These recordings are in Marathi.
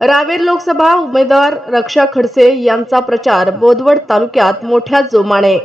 रावेर लोकसभा उमेदवार रक्षा खडसे यांचा प्रचार बोदवड तालुक्यात मोठ्या जोमाने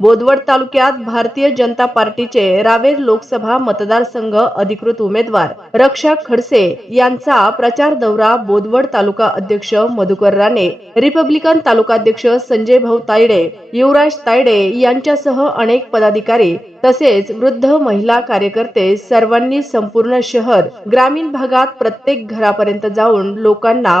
बोदवड तालुक्यात भारतीय जनता पार्टीचे रावेर लोकसभा मतदारसंघ अधिकृत उमेदवार रक्षा खडसे यांचा प्रचार दौरा बोदवड तालुका अध्यक्ष मधुकर राणे रिपब्लिकन तालुकाध्यक्ष संजय भाऊ तायडे युवराज तायडे यांच्यासह अनेक पदाधिकारी तसेच वृद्ध महिला कार्यकर्ते सर्वांनी संपूर्ण शहर ग्रामीण भागात प्रत्येक घरापर्यंत जाऊन लोकांना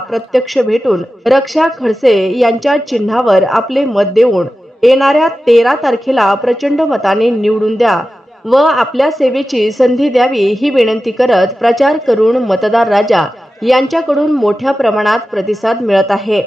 प्रत्यक्ष भेटून रक्षा खडसे यांच्या चिन्हावर आपले मत देऊन येणाऱ्या तेरा तारखेला प्रचंड मताने निवडून द्या व आपल्या सेवेची संधी द्यावी ही विनंती करत प्रचार करून मतदार राजा यांच्याकडून मोठ्या प्रमाणात प्रतिसाद मिळत आहे.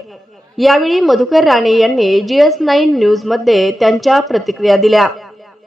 यावेळी मधुकर राणे यांनी जीएस नाईन न्यूजमध्ये त्यांच्या प्रतिक्रिया दिल्या.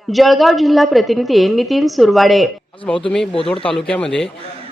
जळगाव जिल्हा प्रतिनिधी नितीन सुरवाडे. आज भाऊ तुम्ही बोदोड तालुक्यामध्ये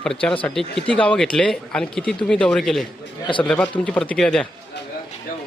प्रचारासाठी किती गावं घेतले आणि किती तुम्ही दौरे केले? या संदर्भात तुमची प्रतिक्रिया द्या.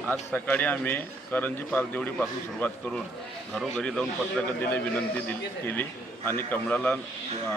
आज सकाळी आम्ही करंजी पालदेवडीपासून सुरुवात करून घरोघरी जाऊन पत्रकं दिले विनंती दिली केली. आणि कमळाला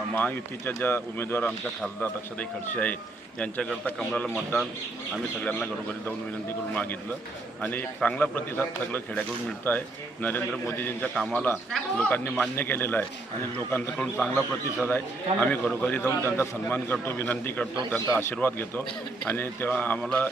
महायुतीच्या ज्या उमेदवार आमच्या खासदार अक्षताई खडसे आहे यांच्याकरता कमळाला मतदान आम्ही सगळ्यांना घरोघरी जाऊन विनंती करून मागितलं. आणि चांगला प्रतिसाद सगळं खेड्याकडून मिळतं आहे. नरेंद्र मोदीजींच्या कामाला लोकांनी मान्य केलेलं आहे आणि लोकांकडून चांगला प्रतिसाद आहे. आम्ही घरोघरी जाऊन त्यांचा सन्मान करतो विनंती करतो त्यांचा आशीर्वाद घेतो. आणि तेव्हा आम्हाला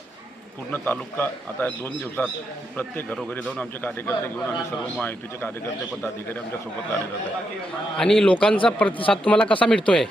पूर्ण तालुका आता दोन दिवसात प्रत्येक घरोघरी जाऊन आमचे कार्यकर्ते घेऊन आम्ही सर्व महायुतीचे कार्यकर्ते पदाधिकारी आमच्यासोबत कार्यरत आहे आणि लोकांचा प्रतिसाद तुम्हाला कसा मिळतोय?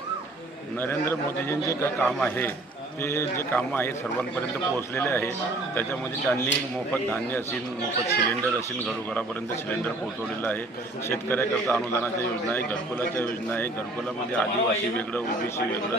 नरेंद्र मोदीजींचे काय काम आहे ते जे कामं आहे सर्वांपर्यंत पोहोचलेले आहे त्याच्यामध्ये त्यांनी मोफत धान्य असेल मोफत सिलेंडर असेल घरोघरापर्यंत सिलेंडर पोहोचवलेलं आहे. शेतकऱ्याकरता अनुदानाच्या योजना आहे घरकुलाच्या योजना आहे. घरकुलामध्ये आदिवासी वेगळं ओबीसी वेगळं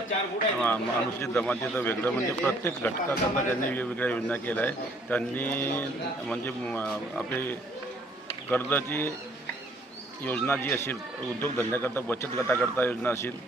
अनुसूचित जमातीचं वेगळं म्हणजे प्रत्येक घटकाकरता त्यांनी वेगवेगळ्या योजना केल्या आहे त्यांनी म्हणजे आपली कर्जाची योजना जी असेल उद्योगधंद्याकरता बचत गटाकरता योजना असेल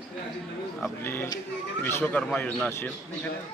आपली विश्वकर्मा योजना असेल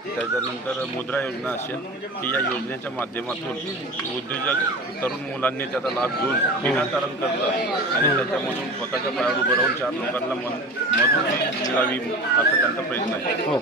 त्याच्यानंतर मुद्रा योजना असेल की या योजनेच्या माध्यमातून उद्योजक तरुण मुलांनी त्याचा लाभ घेऊन विनाकारण करतं आणि त्याच्यामधून स्वतःच्या पायावर उभं राहून चार लोकांना मन मदत मिळावी असा त्यांचा प्रयत्न आहे. हो.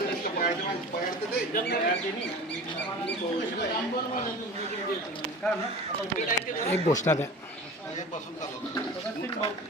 एक घोषणा द्या.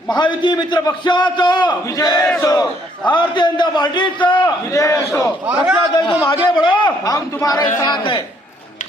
महायुती मित्र पक्षाचं विजय असो. भारतीय जनता पार्टीचं विजय असो. पक्षात तुम आगे बढ़ो हम तुम्हारे साथ है.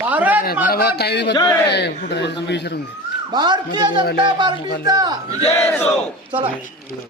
भारत माता की जय. भारतीय जनता पार्टीचा. विजय असो. चला.